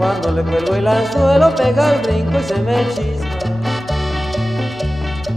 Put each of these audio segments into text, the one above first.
Cuando le cuelgo el anzuelo pega el brinco y se me chispa.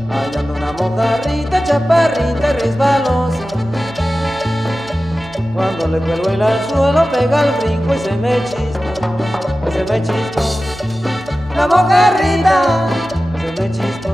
Hallando una mojarrita, chaparrita resbalosa. Cuando le cuelgo el anzuelo pega el brinco y se me chispa. Se me chispa. La mojarrita, se me chispa.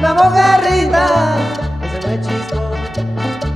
La mojarrita, se me chispa.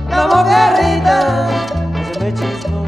La mojarrita me chismo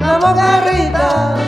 la mojarrita.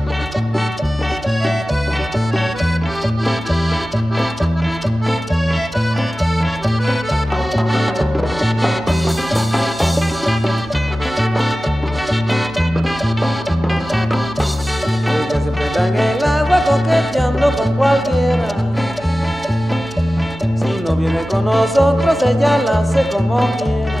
Viene con nosotros, ella la hace como quiera.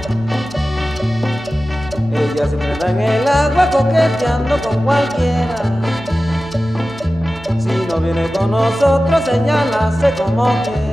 Ella siempre está en el agua coqueteando con cualquiera. Si no viene con nosotros, ella la hace como quiera.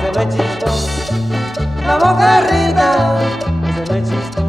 Se me chispo la mojarrita, se me chispo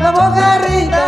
la mojarrita,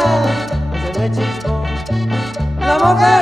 se me chispo la mojarrita,